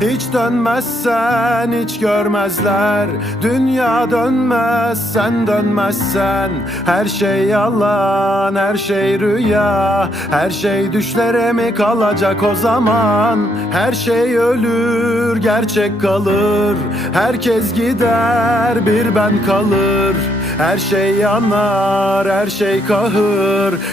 Hiç dönmezsen hiç görmezler. Dünya dönmez sen dönmezsen. Her şey yalan her şey rüya. Her şey düşlere mi kalacak o zaman? Her şey ölür gerçek kalır. Herkes gider bir ben kalır. Her şey yanar her şey kahır.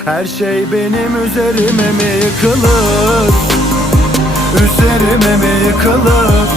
Her şey benim üzerime mi yıkılır Üzerime mi yıkılır?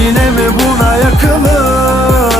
Yine mi buna yakılır?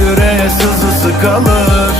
Yüreğe sızısı kalır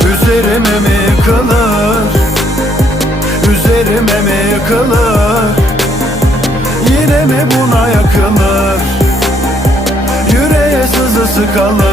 Üzerime mi yıkılır? Üzerime mi yıkılır? Yine mi buna yakılır? Yüreğe sızısı kalır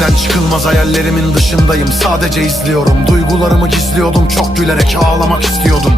İçinden çıkılmaz hayallerimin dışındayım. Sadece izliyorum. Duygularımı gizliyordum Çok gülerek ağlamak istiyordum.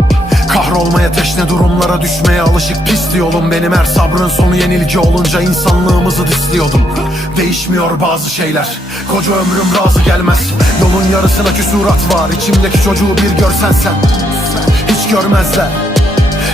Kahrolmaya teşne durumlara düşmeye alışık pis yolum Benim her sabrın sonu yenilgi olunca insanlığımızı disliyordum. Değişmiyor bazı şeyler. Koca ömrüm razı gelmez. Yolun yarısına küsurat var. İçimdeki çocuğu bir görsen sen Hiç görmezler.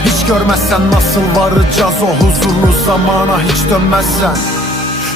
Hiç görmezsen nasıl varacağız o huzurlu zamana? Hiç dönmezsen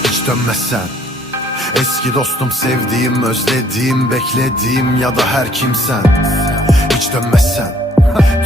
Hiç dönmezsen Eski dostum sevdiğim özlediğim beklediğim ya da her kimsen. Hiç dönmezsen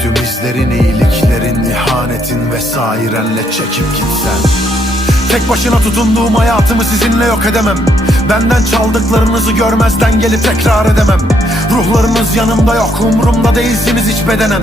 Tüm izlerin iyiliklerin ihanetin vesairenle çekip gitsen. Tek başına tutunduğum hayatımı sizinle yok edemem. Benden çaldıklarınızı görmezden gelip tekrar edemem. Ruhlarınız yanımda yok umurumda değilsiniz hiç bedenen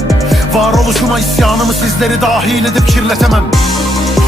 Varoluşuma isyanımı sizleri dahil edip kirletemem.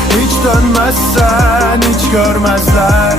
Hiç dönmezsen hiç görmezler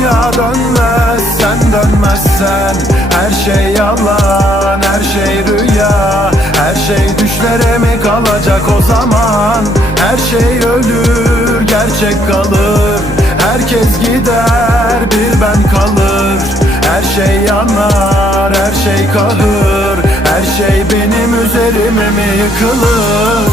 Dünya dönmez sen dönmezsen Her şey yalan her şey rüya Her şey düşlere mi kalacak o zaman? Her şey ölür gerçek kalır Herkes gider bir ben kalır. Her şey yanar her şey kahır Her şey benim üzerime mi yıkılır?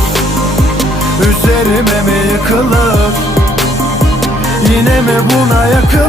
Üzerime mi yıkılır Yine mi buna yakılır?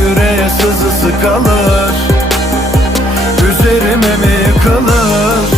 Yüreğe sızısı kalır. Üzerime mi yıkılır?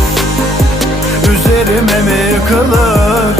Üzerime mi yıkılır?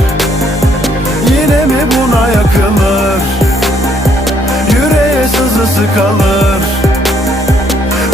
Yine mi buna yakılır? Yüreğe sızısı kalır.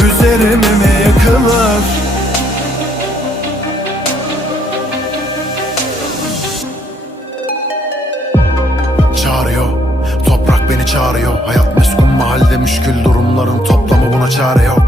Üzerime mi yıkılır Beni çağırıyor. Hayat meskun mahalde müşkül durumların toplamı buna çare yok.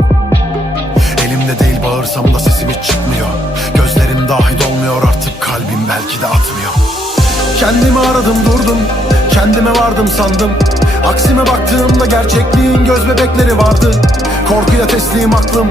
Elimde değil bağırsam da sesim hiç çıkmıyor. Gözlerim dahi dolmuyor artık kalbim belki de atmıyor. Kendimi aradım durdum. Kendime vardım sandım. Aksime baktığımda gerçekliğin göz bebekleri vardı. Korkuya teslim aklım.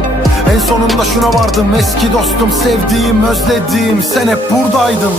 En sonunda şuna vardım. Eski dostum sevdiğim özlediğim. Sen hep buradaydın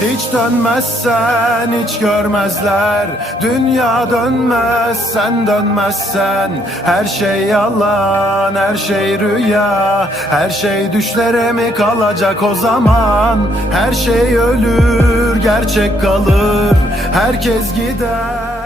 hiç dönmezsen hiç görmezler. Dünya dönmez sen dönmezsen. Her şey yalan her şey rüya. Her şey düşlere mi kalacak o zaman? Her şey ölür gerçek kalır. Herkes gider